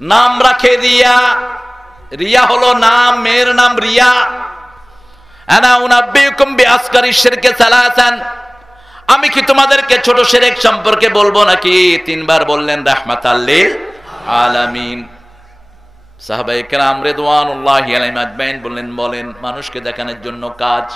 নাম রাখে রিয়া। রিয়া হলো নাম, মেয়ের নাম রিয়া। আমি কি তোমাদেরকে ছোট শিরক সম্পর্কে বলব নাকি? তিনবার বললেন রিদওয়ানুল্লাহি আজমাইন বললেন, বলেন, মানুষকে দেখানোর জন্য কাজ।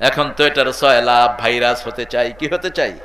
এখন তো এটার সয়লা ভাইরাস হতে চাই। কি হতে চাই?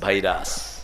ভাইরাস।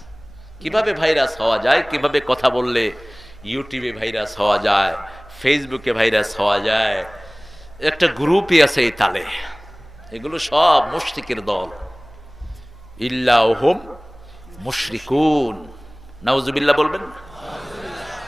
কীভাবে ভাইরাস হওয়া যায়? কীভাবে কথা বললে? ইউটিউবে ভাইরাস হওয়া যায় ফেসবুকে ভাইরাস হওয়া যায়, একটা গ্রুপই আছে এই তালে। এগুলো সব মুশরিকের দল। ইল্লা ওহম মুশরিকুন। নাউজুবিল্লাহ বলবেন?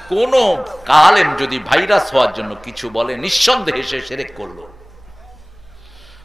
কোন কালেম যদি ভাইরাস হওয়ার জন্য কিছু বলে, নিঃসন্দেহে সে সেরেক করল।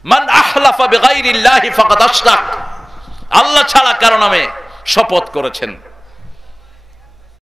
মান আহলাফা বিগাইরিল্লাহি ফাকাদ আশরাক। আল্লাহ ছাড়া কারও নামে শপথ করেছেন।